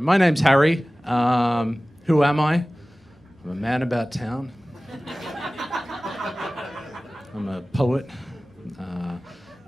My name's Harry. Um, who am I? I'm a man about town. I'm a poet, uh,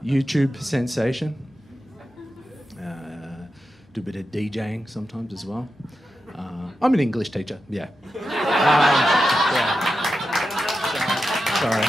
YouTube sensation. Uh, do a bit of DJing sometimes as well. Uh, I'm an English teacher, yeah. Um, yeah. Sorry.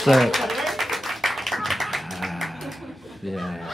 So, uh, yeah.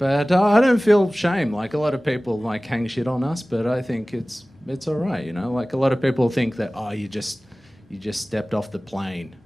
But uh, I don't feel shame. Like a lot of people like hang shit on us, but I think it's it's all right. You know, like a lot of people think that oh, you just you just stepped off the plane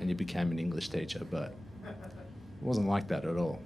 and you became an English teacher, but it wasn't like that at all.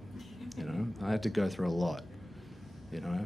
You know, I had to go through a lot. You know,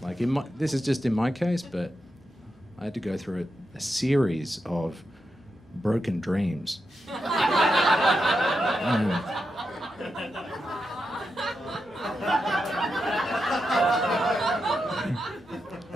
like in my this is just in my case, but I had to go through a, a series of broken dreams. Um,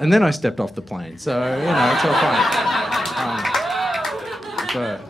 and then I stepped off the plane, so you know it's all fine. Um, but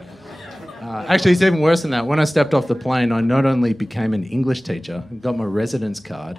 uh, actually, it's even worse than that. When I stepped off the plane, I not only became an English teacher, got my residence card,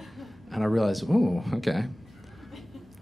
and I realised, oh, okay,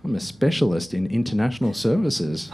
I'm a specialist in international services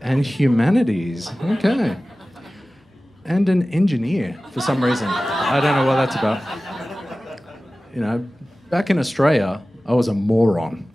and humanities. Okay. And an engineer for some reason. I don't know what that's about. You know, back in Australia, I was a moron.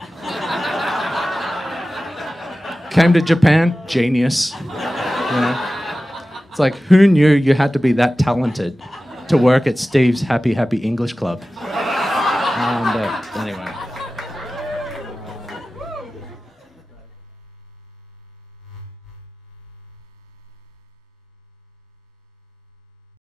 Came to Japan, genius. You know? It's like, who knew you had to be that talented to work at Steve's Happy Happy English Club? Um, but anyway.